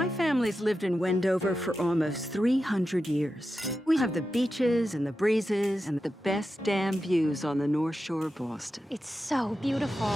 My family's lived in Wendover for almost 300 years. We have the beaches and the breezes and the best damn views on the North Shore of Boston. It's so beautiful.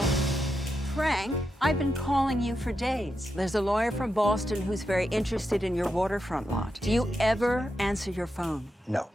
Frank, I've been calling you for days. There's a lawyer from Boston who's very interested in your waterfront lot. Do you ever answer your phone? No.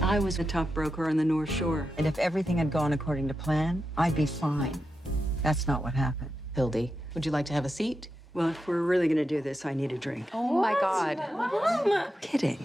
I was a top broker on the North Shore. And if everything had gone according to plan, I'd be fine. That's not what happened. Hildy, would you like to have a seat? Well, if we're really gonna do this, I need a drink. Oh my God. Kidding.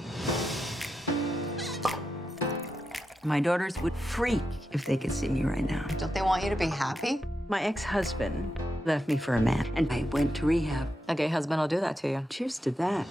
My daughters would freak if they could see me right now. Don't they want you to be happy? My ex-husband left me for a man, and I went to rehab. A gay husband will do that to you. Cheers to that.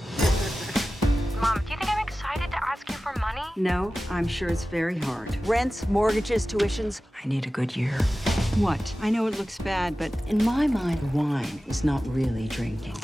Mom, do you think I'm excited to ask you for money? No, I'm sure it's very hard. Rents, mortgages, tuitions. I need a good year. What? I know it looks bad, but in my mind, wine is not really drinking.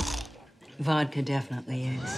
Vodka definitely is.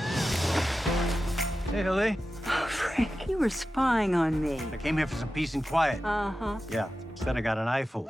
Hey, Hildy. Oh, Frank, you were spying on me. I came here for some peace and quiet. Uh-huh. Yeah. Instead, I got an eyeful.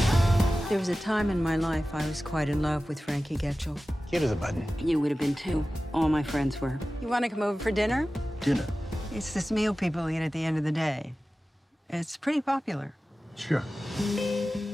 There was a time in my life I was quite in love with Frankie Getchell. Cute as a button. You would have been too. All my friends were. You want to come over for dinner? Dinner. It's this meal people eat at the end of the day. It's pretty popular. Sure.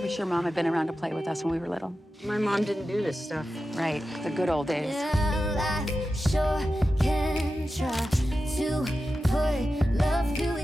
Wish your mom had been around to play with us when we were little. My mom didn't do this stuff. Right, the good old days.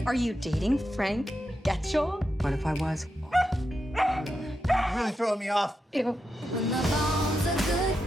Are you dating Frank Getchell? What if I was? You're really throwing me off. Ew.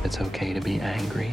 It's okay to be angry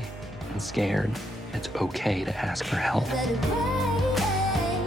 and scared. It's okay to ask for help.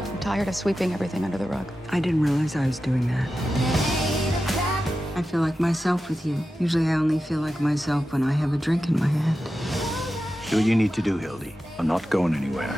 I'm tired of sweeping everything under the rug. I didn't realize I was doing that. I feel like myself with you. Usually I only feel like myself when I have a drink in my hand. Do what you need to do, Hildy. I'm not going anywhere.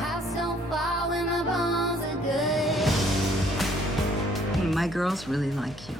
My girls really like you.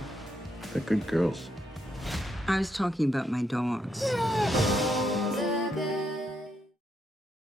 They're good girls. I was talking about my dogs.